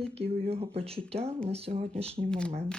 Які у його почуття на сьогоднішній момент?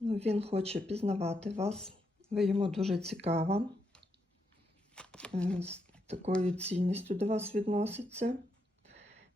Ну, він хоче пізнавати вас. Ви йому дуже цікава. Е, З такою цінністю до вас відноситься.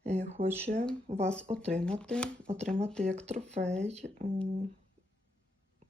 Е, Хоче вас отримати, отримати як трофей.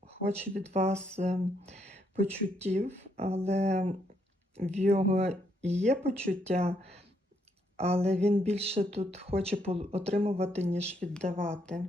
Хоче від вас е, почуттів, але в його є почуття, але він більше тут хоче отримувати, ніж віддавати.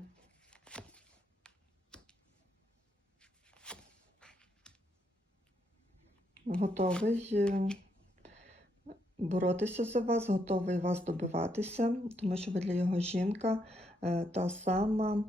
Готовий е, боротися за вас, готовий вас добиватися, тому що ви для його жінка е, та сама,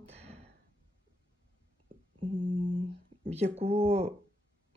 яку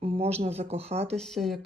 можна закохатися, яка